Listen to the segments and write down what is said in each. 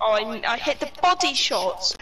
Oh, I, I hit the body shots.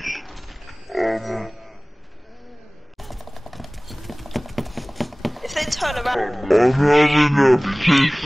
If they turn around, I'm having a fist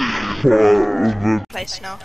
fight with a place now.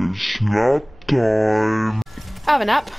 It's nap time. Have a nap.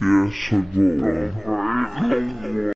Yes, I got one.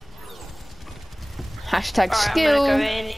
Hashtag Alright, skill. Go in.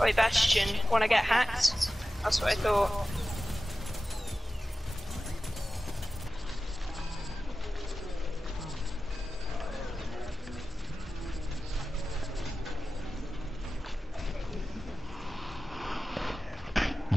Oi, Bastion, wanna get hacked? That's what I thought.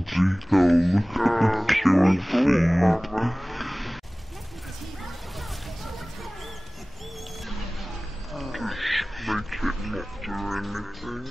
Gee, look at the kill feed. Just make it not do anything.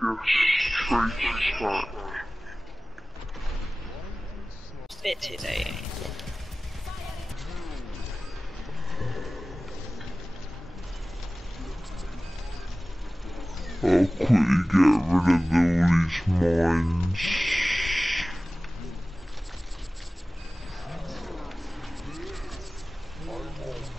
Just straight attack. Bit too I'll quickly get rid of all these mines.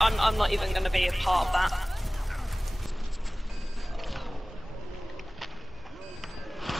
I'm, I'm not even gonna be a part of that.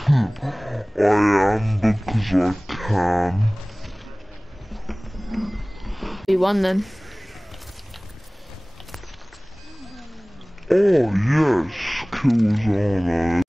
I am because I can. We won then. Oh yes, kills on a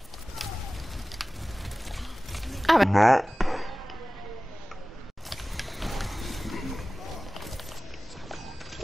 Have a.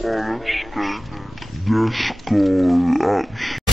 Oh, go. Let's. Absolutely.